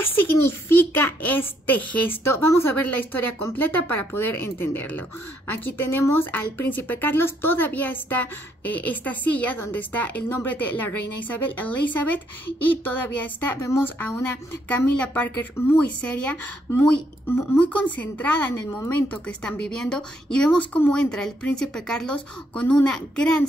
¿Qué significa este gesto? Vamos a ver la historia completa para poder entenderlo. Aquí tenemos al príncipe Carlos, todavía está eh, esta silla donde está el nombre de la reina Isabel, Elizabeth, y todavía está, vemos a una Camila Parker muy seria, muy, muy concentrada en el momento que están viviendo y vemos cómo entra el príncipe Carlos con una gran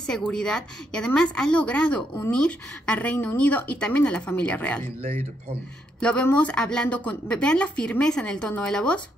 seguridad y además ha logrado unir a Reino Unido y también a la familia real. Lo vemos hablando con... Vean la firmeza en el tono de la voz.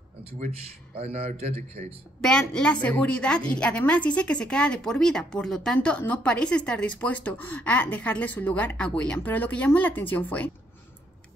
Vean la seguridad y además dice que se queda de por vida, por lo tanto no parece estar dispuesto a dejarle su lugar a William. Pero lo que llamó la atención fue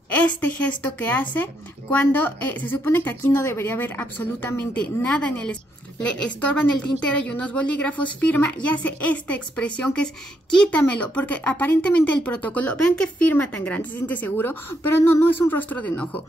este gesto que hace cuando eh, se supone que aquí no debería haber absolutamente nada en el le estorban el tintero y unos bolígrafos, firma y hace esta expresión que es quítamelo, porque aparentemente el protocolo, vean qué firma tan grande, se siente seguro, pero no, no es un rostro de enojo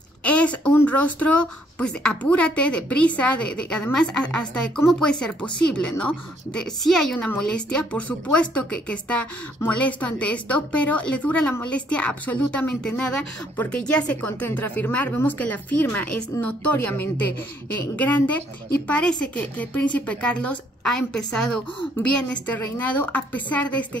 es un rostro, pues, apúrate, deprisa, de, de, además, hasta de cómo puede ser posible, ¿no? De, sí hay una molestia, por supuesto que, que, está molesto ante esto, pero le dura la molestia absolutamente nada, porque ya se contenta a firmar, vemos que la firma es notoriamente eh, grande y parece que, que el príncipe Carlos ha empezado bien este reinado a pesar de este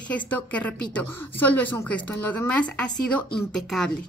gesto que, repito, solo es un gesto, en lo demás ha sido impecable.